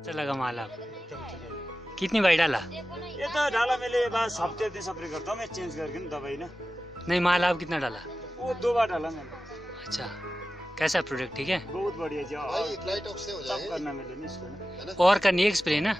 कैसा लगा माल कितनी बाई डाला? ये तो डाला मैंने बस हफ़्ते हफ़्ते स्प्रे करता हूँ मैं चेंज करके ना दवाई ना। नहीं माल आप कितना डाला? वो दो बार डाला मैंने। अच्छा कैसा प्रोडक्ट ठीक है? बहुत बढ़िया जी और एक लाइट ऑफ़ से हो सब जाए करना मेरे लिए इसको ना? और करनी एक स्प्रे ना?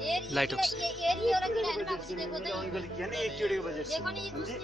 ये है तो अंकल किया ना एक कीड़े वजह से। देखो ना ये हाँ जी। घुसने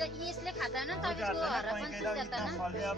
ये इसलिए खाता है ना तब इसको है ना, हरापन से जाता है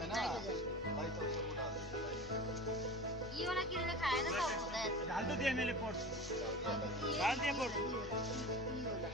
ना? है ना डाल तो दिया मैंने पोट ये- डाल दिया पोट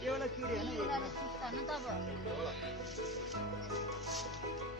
ये वाला कीड़े है ना है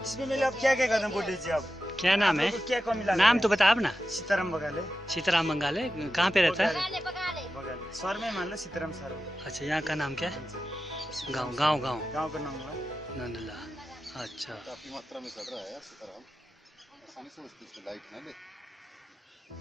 इसमें मैंने अब क्या क्या कदम पोटे जी आप? क्या नाम है? क्या कमी लगा नाम तो बता आप ना सीताराम बगाले सीताराम बंगाले कहाँ पे रहता है? स्वर में मान लो सीताराम सर। अच्छा यहाँ का नाम क्या है? गाँव गाँव गाँव। गाँव का नाम नंदला अच्छा। काफ़ी मात्रा में चढ़ रहा है सीताराम। आसानी से उसकी लाइट ना ले।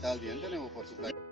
डाल दिया ना ऊपर से लाइट